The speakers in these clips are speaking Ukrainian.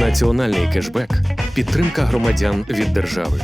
Національний кешбек підтримка громадян від держави.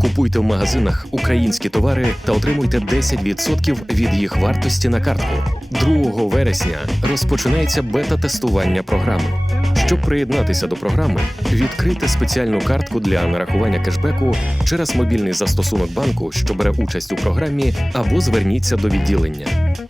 Купуйте в магазинах українські товари та отримуйте 10% від їх вартості на картку. 2 вересня розпочинається бета-тестування програми. Щоб приєднатися до програми, відкрийте спеціальну картку для нарахування кешбеку через мобільний застосунок банку, що бере участь у програмі, або зверніться до відділення.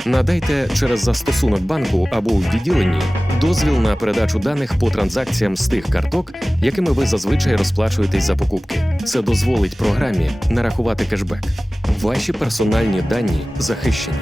Надайте через застосунок банку або у відділенні дозвіл на передачу даних по транзакціям з тих карток, якими ви зазвичай розплачуєтесь за покупки. Це дозволить програмі нарахувати кешбек. Ваші персональні дані захищені.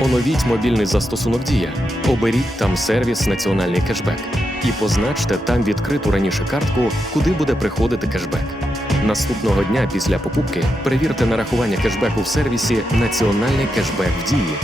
Оновіть мобільний застосунок Дія, оберіть там сервіс Національний кешбек і позначте там відкриту раніше картку, куди буде приходити кешбек. Наступного дня після покупки перевірте нарахування кешбеку в сервісі Національний кешбек в дії.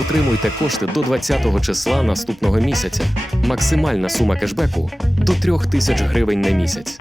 Отримуйте кошти до 20-го числа наступного місяця. Максимальна сума кешбеку до 3 тисяч гривень на місяць.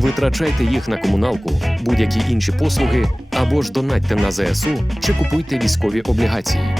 Витрачайте їх на комуналку, будь-які інші послуги або ж донатьте на ЗСУ чи купуйте військові облігації.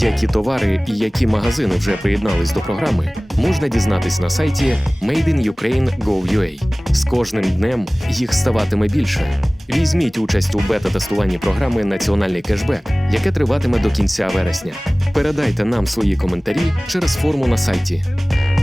Які товари і які магазини вже приєднались до програми, можна дізнатись на сайті madeinukraine.gov.ua. З кожним днем їх ставатиме більше. Візьміть участь у бета-тестуванні програми Національний кешбек, яке триватиме до кінця вересня. Передайте нам свої коментарі через форму на сайті.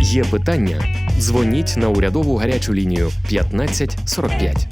Є питання? Дзвоніть на урядову гарячу лінію 1545.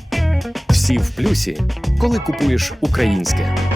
Всі в плюсі, коли купуєш українське.